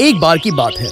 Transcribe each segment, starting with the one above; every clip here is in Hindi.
एक बार की बात है।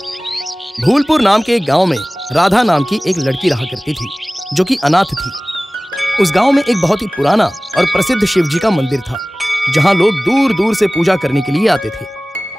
भूलपुर नाम के एक गाँव में राधा नाम की एक लड़की रहा करती थी, जो कि अनाथ थी। उस गाँव में एक बहुत ही पुराना और प्रसिद्ध शिव जी का मंदिर था, जहाँ लोग दूर दूर से पूजा करने के लिए आते थे।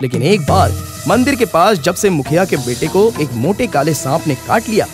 लेकिन एक बार मंदिर के पास जब से मुखिया के बेटे को एक मोटे काले सांप ने काट लिया,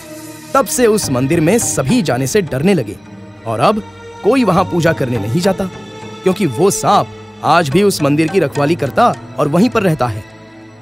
तब से उस मंदिर में सभी जाने से डरने लगे, और अब कोई वहाँ पूजा करने नहीं जाता, क्योंकि वो सांप आज भी उस मंदिर की रखवाली करता और वहीं पर रहता है।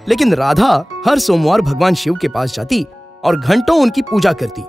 लेकिन राधा हर सोमवार भगवान शिव के पास जाती और घंटों उनकी पूजा करती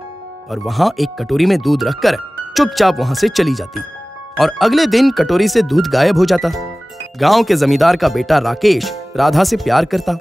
और वहाँ एक कटोरी में दूध रखकर चुपचाप वहाँ से चली जाती और अगले दिन कटोरी से दूध गायब हो जाता। गाँव के जमींदार का बेटा राकेश राधा से प्यार करता।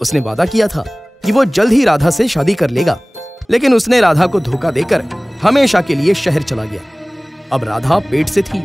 उसने वादा किया था कि वो जल्द ही राधा से शादी कर लेगा, लेकिन उसने राधा को धोखा देकर हमेशा के लिए शहर चला गया। अब राधा पेट से थी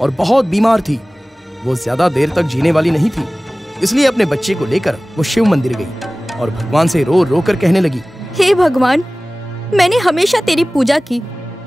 और बहुत बीमार थी। वो ज़्यादा देर तक जीने वाली नहीं थी। इसलिए अपने बच्चे को लेकर वो शिव मंदिर गई और भगवान से रो रो कर कहने लगी हे भगवान मैंने हमेशा तेरी पूजा की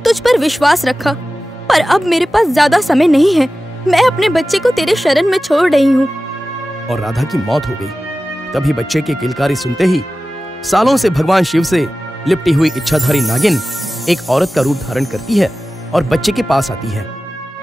तुझ पर विश्वास रखा पर अब मेरे पास ज़्यादा समय नहीं है। मैं अपने बच्चे को तेरे शरण में छोड़ रही हूँ। और राधा की मौत हो गई। तभी बच्चे की किलकारी सुनते ही सालों से भगवान शिव से लिपटी हुई इच्छाधारी नागिन एक औरत का रूप धारण करती है और बच्चे के पास आती है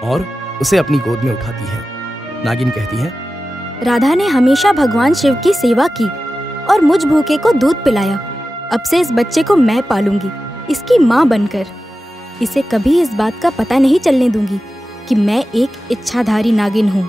और उसे अपनी गोद में उठाती है। नागिन कहती है राधा ने हमेशा भगवान शिव की सेवा की और मुझ भूखे को दूध पिलाया। अब से इस बच्चे को मैं पालूँगी, इसकी माँ बनकर। इसे कभी इस बात का पता नहीं चलने दूँगी कि मैं एक इच्छाधारी नागिन हूँ।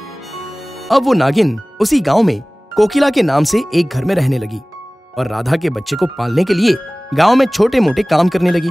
अब वो नागिन उसी गाँव में कोकिला के नाम से एक घर में रहने लगी और राधा के बच्चे को पालने के लिए गाँव में छोटे मोटे काम करने लगी।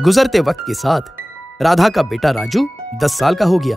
गुजरते वक्त के साथ राधा का बेटा राजू दस साल का हो गया।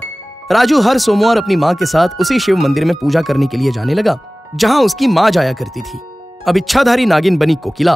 राजू हर सोमवार अपनी माँ के साथ उसी शिव मंदिर में पूजा करने के लिए जाने लगा, जहाँ उसकी माँ जाया करती थी। अब इच्छाधारी नागिन बनी कोकिला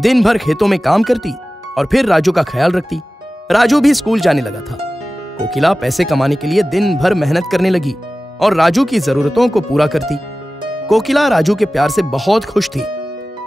दिन भर खेतों में काम करती और फिर राजू का ख्याल रखती। राजू भी स्कूल जाने लगा था। कोकिला पैसे कमाने के लिए दिन भर मेहनत करने लगी और राजू की जरूरतों को पूरा करती। कोकिला राजू के प्यार से बहुत खुश थी।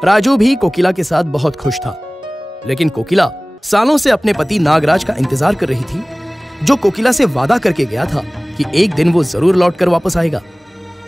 राजू भी कोकिला के साथ बहुत खुश था। लेकिन कोकिला सालों से अपने पति नागराज का इंतज़ार कर रही थी जो कोकिला से वादा करके गया था कि एक दिन वो ज़रूर लौट कर वापस आएगा।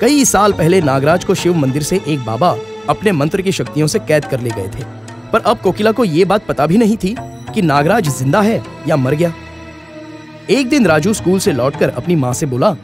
कई साल पहले नागराज को शिव मंदिर से एक बाबा अपने मंत्र की शक्तियों से कैद कर ले गए थे। पर अब कोकिला को ये बात पता भी नहीं थी कि नागराज ज़िंदा है या मर गया। एक दिन राजू स्कूल से लौटकर अपनी माँ से बोला,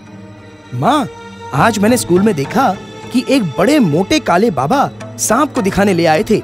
माँ, आज मैंने स्कूल में देखा कि एक बड़े मोटे काले बाबा सांप को दिखाने ले आए थे।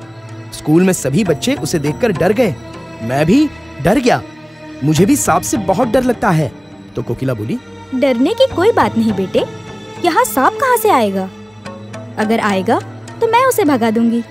स्कूल में सभी बच्चे उसे देखकर डर गए। मैं भी डर गया। मुझे भी सांप से बहुत डर लगता है। तो कोकिला बोली डरने की कोई बात नहीं बेटे यहाँ सांप कहाँ से आएगा? अगर आएगा तो मैं उसे भगा दूँगी।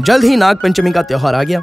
जल्द ही नाग पंचमी का त्योहार आ गया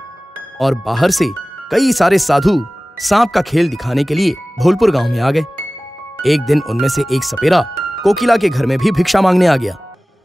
और बाहर से कई सारे साधु सांप का खेल दिखाने के लिए भोलपुर गाँव में आ गए। एक दिन उनमें से एक सपेरा कोकिला के घर में भी भिक्षा मांगने आ गया।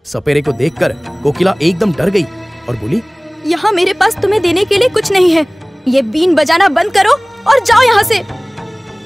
सपेरे को देखकर कोकिला एकदम डर गई और बोली यहाँ मेरे पास तुम्हें देने के लिए कुछ नहीं है। ये बीन बजाना बंद करो। और जाओ यहाँ से।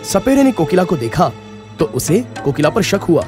सपेरे ने कोकिला को देखा तो उसे कोकिला पर शक हुआ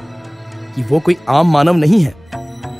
कि वो कोई आम मानव नहीं है।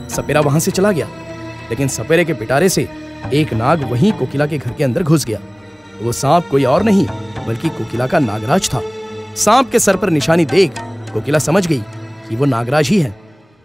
सपेरा वहाँ से चला गया, लेकिन सपेरे के पिटारे से एक नाग वहीं कोकिला के घर के अंदर घुस गया। वो सांप कोई और नहीं, बल्कि कोकिला का नागराज था। सांप के सर पर निशानी देख कोकिला समझ गई कि वो नागराज ही है,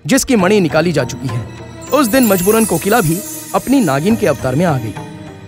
जिसकी मणि निकाली जा चुकी है। उस दिन मजबूरन कोकिला भी अपनी नागिन के अवतार में आ गई।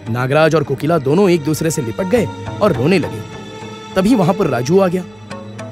नागराज और कोकिला दोनों एक दूसरे से लिपट गए और रोने लगे। तभी वहाँ पर राजू आ गया।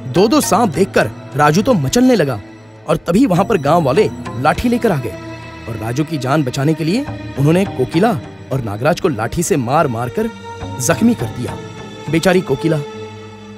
दो दो सांप देखकर राजू तो मचलने लगा और तभी वहाँ पर गाँव वाले लाठी लेकर आ गए और राजू की जान बचाने के लिए उन्होंने कोकिला और नागराज को लाठी से मार मार कर जख्मी कर दिया। बेचारी कोकिला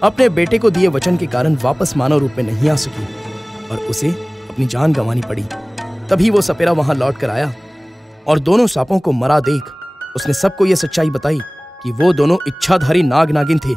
अपने बेटे को दिए वचन के कारण वापस मानव रूप में नहीं आ सकी और उसे अपनी जान गंवानी पड़ी। तभी वो सपेरा वहाँ लौट कर आया और दोनों सांपों को मरा देख उसने सबको यह सच्चाई बताई कि वो दोनों इच्छाधारी नाग नागिन थे।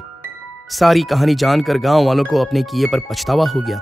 सारी कहानी जानकर गाँव वालों को अपने किए पर पछतावा हो गया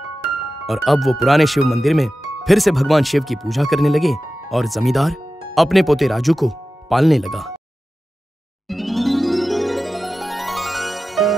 और अब वो पुराने शिव मंदिर में फिर से भगवान शिव की पूजा करने लगे और जमींदार अपने पोते राजू को पालने लगा।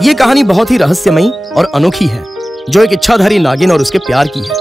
ये कहानी बहुत ही रहस्यमयी और अनोखी है, जो एक इच्छाधारी नागिन और उसके प्यार की है।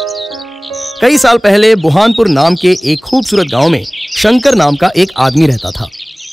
कई साल पहले बुहानपुर नाम के एक खूबसूरत गाँव में शंकर नाम का एक आदमी रहता था।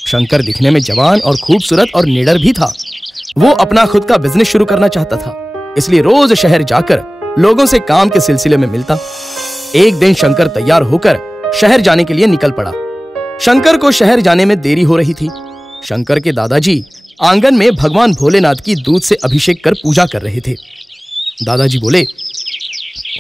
शंकर दिखने में जवान और खूबसूरत और निडर भी था। वो अपना खुद का बिज़नेस शुरू करना चाहता था, इसलिए रोज शहर जाकर लोगों से काम के सिलसिले में मिलता। एक दिन शंकर तैयार होकर शहर जाने के लिए निकल पड़ा। शंकर को शहर जाने में देरी हो रही थी। शंकर के दादाजी आँगन में भगवान भोलेनाथ की दूध से अभिषेक कर पूजा कर रहे थे। दादाजी बोले,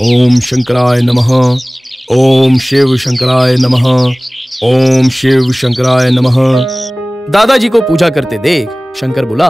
ओम शंकराय नमः, ओम शिव शंकराय नमः ओम शिव शंकराय नमः। दादाजी को पूजा करते देख शंकर बोला,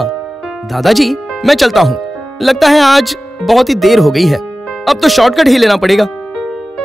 दादाजी, मैं चलता हूँ। लगता है आज बहुत ही देर हो गई है। अब तो शॉर्टकट ही लेना पड़ेगा।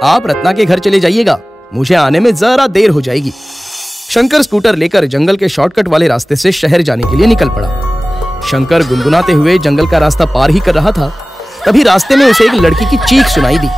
आप रत्ना के घर चले जाइएगा। मुझे आने में जरा देर हो जाएगी। शंकर स्कूटर लेकर जंगल के शॉर्टकट वाले रास्ते से शहर जाने के लिए निकल पड़ा। शंकर गुनगुनाते हुए जंगल का रास्ता पार ही कर रहा था। तभी रास्ते में उसे एक लड़की की चीख सुनाई दी।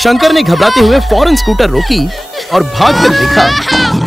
शंकर ने घबराते हुए फ़ौरन स्कूटर रोकी। और भागकर देखा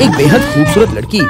एक बेहद खूबसूरत लड़की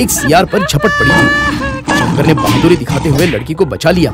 एक सियार पर झपट पड़ी थी। शंकर ने बहादुरी दिखाते हुए लड़की को बचा लिया।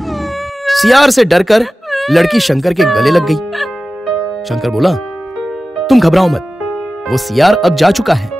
सियार से डरकर लड़की शंकर के गले लग गई। शंकर बोला तुम घबराओ मत वो सियार अब जा चुका है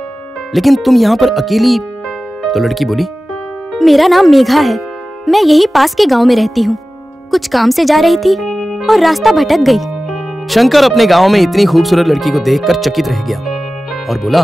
लेकिन तुम यहाँ पर अकेली तो लड़की बोली मेरा नाम मेघा है मैं यही पास के गाँव में रहती हूँ। कुछ काम से जा रही थी और रास्ता भटक गई। शंकर अपने गाँव में इतनी खूबसूरत लड़की को देखकर चकित रह गया। और बोला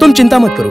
तुम चिंता मत करो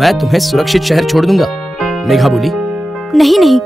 मैं तुम्हें सुरक्षित शहर छोड़ दूँगा। मेघा बोली नहीं नहीं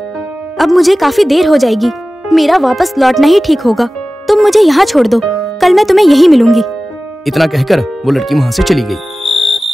अब मुझे काफ़ी देर हो जाएगी। मेरा वापस लौटना ही ठीक होगा। तुम मुझे यहाँ छोड़ दो। कल मैं तुम्हें यही मिलूँगी। इतना कहकर वो लड़की वहाँ से चली गई।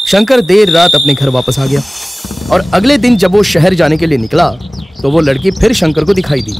शंकर देर रात अपने घर वापस आ गया और अगले दिन जब वो शहर जाने के लिए निकला तो वो लड़की फिर शंकर को दिखाई दी।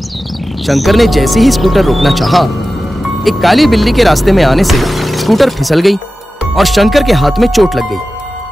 शंकर ने जैसे ही स्कूटर रोकना चाहा, एक काली बिल्ली के रास्ते में आने से स्कूटर फिसल गई और शंकर के हाथ में चोट लग गई।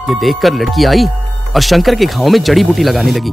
ये देखकर लड़की आई और शंकर के घाव में जड़ी बूटी लगाने लगी।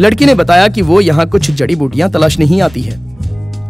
लड़की ने बताया कि वो यहाँ कुछ जड़ी बूटियाँ तलाश नहीं आती है।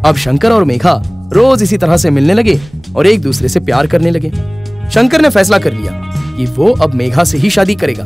अब शंकर और मेघा रोज इसी तरह से मिलने लगे और एक दूसरे से प्यार करने लगे। शंकर ने फैसला कर लिया कि वो अब मेघा से ही शादी करेगा।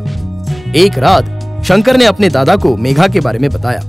एक रात शंकर ने अपने दादा को मेघा के बारे में बताया।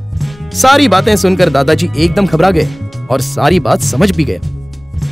सारी बातें सुनकर दादाजी एकदम घबरा गए और सारी बात समझ भी गए।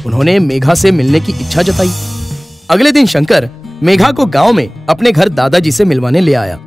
उन्होंने मेघा से मिलने की इच्छा जताई। अगले दिन शंकर मेघा को गाँव में अपने घर दादाजी से मिलवाने ले आया,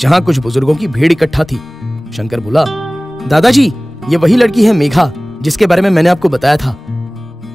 जहाँ कुछ बुज़ुर्गों की भीड़ इकट्ठा थी। शंकर बोला, दादाजी, ये वही लड़की है मेघा, जिसके बारे में मैंने आपको बताया था।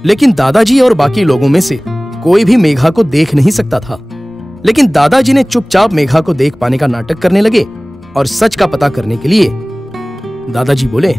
लेकिन दादाजी और बाकी लोगों में से कोई भी मेघा को देख नहीं सकता था। लेकिन दादाजी ने चुपचाप मेघा को देख पाने का नाटक करने लगे और सच का पता करने के लिए दादाजी बोले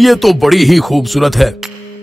ये तो बड़ी ही खूबसूरत है।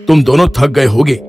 तुम दोनों थक गए होगे।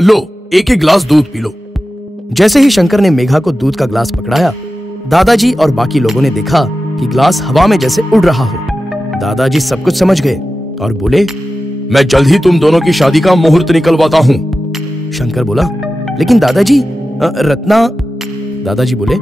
लो एक एक गिलास दूध पी लो। जैसे ही शंकर ने मेघा को दूध का ग्लास पकड़ाया, दादाजी और बाकी लोगों ने देखा कि ग्लास हवा में जैसे उड़ रहा हो। दादाजी सब कुछ समझ गए और बोले, मैं जल्द ही तुम दोनों की शादी का मुहूर्त निकलवाता हूँ। शंकर बोला, लेकिन दादाजी रत्ना दादाजी बोले,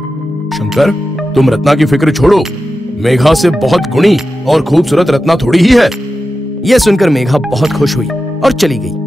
शंकर, तुम रत्ना की फ़िक्र छोड़ो। मेघा से बहुत गुणी और खूबसूरत रत्ना थोड़ी ही है यह सुनकर मेघा बहुत खुश हुई और चली गई।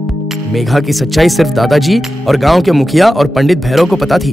मेघा की सच्चाई सिर्फ़ दादाजी और गाँव के मुखिया और पंडित भैरव को पता थी।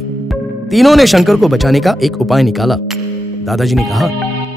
तीनों ने शंकर को बचाने का एक उपाय निकाला। दादाजी ने कहा,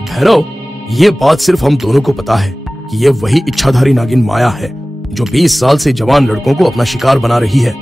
भैरव, ये बात सिर्फ़ हम दोनों को पता है कि ये वही इच्छाधारी नागिन माया है, जो 20 साल से जवान लड़कों को अपना शिकार बना रही है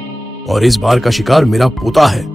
और इस बार का शिकार मेरा पोता है।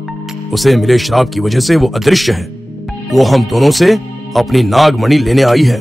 उसे मिले श्राप की वजह से वो अदृश्य है। वो हम दोनों से अपनी नागमणि लेने आई है।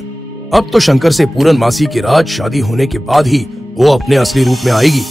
अब तो शंकर से पूरन मासी की रात शादी होने के बाद ही वो अपने असली रूप में आएगी।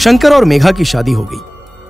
शंकर और मेघा की शादी हो गई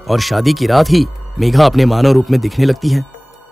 और शादी की रात ही मेघा अपने मानव रूप में दिखने लगती है।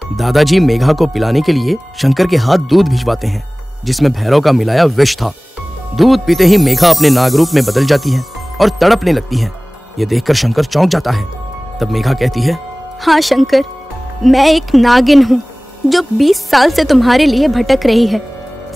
दादाजी मेघा को पिलाने के लिए शंकर के हाथ दूध भिजवाते हैं, जिसमें भैरव का मिलाया विष था। दूध पीते ही मेघा अपने नाग रूप में बदल जाती है और तड़पने लगती है। ये देखकर शंकर चौंक जाता है। तब मेघा कहती है हाँ शंकर, मैं एक नागिन हूँ, जो 20 साल से तुम्हारे लिए भटक रही है।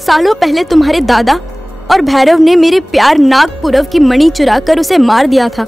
सालों पहले तुम्हारे दादा और भैरव ने मेरे प्यार नागपुरव की मणि चुरा कर उसे मार दिया था।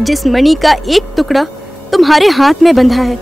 जिस मणि का एक टुकड़ा तुम्हारे हाथ में बंधा है,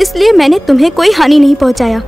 इसलिए मैंने तुम्हें कोई हानि नहीं पहुँचाया।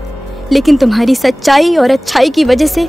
लेकिन तुम्हारी सच्चाई और अच्छाई की वजह से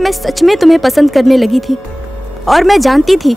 मैं सच में तुम्हें पसंद करने लगी थी। और मैं जानती थी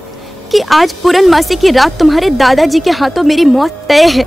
कि आज पूरनमासी की रात तुम्हारे दादाजी के हाथों मेरी मौत तय है।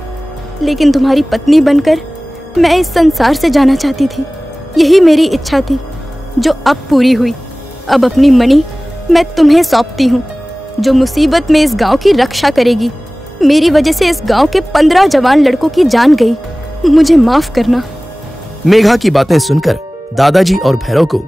लेकिन तुम्हारी पत्नी बनकर मैं इस संसार से जाना चाहती थी। यही मेरी इच्छा थी, जो अब पूरी हुई। अब अपनी मणि मैं तुम्हें सौंपती हूँ, जो मुसीबत में इस गाँव की रक्षा करेगी। मेरी वजह से इस गाँव के पंद्रह जवान लड़कों की जान गई। मुझे माफ़ करना। मेघा की बातें सुनकर दादाजी और भैरव को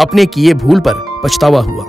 अपने किए भूल पर पछतावा हुआ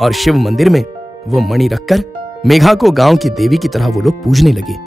और शिव मंदिर में वो मणि रखकर मेघा को गाँव की देवी की तरह वो लोग पूजने लगे।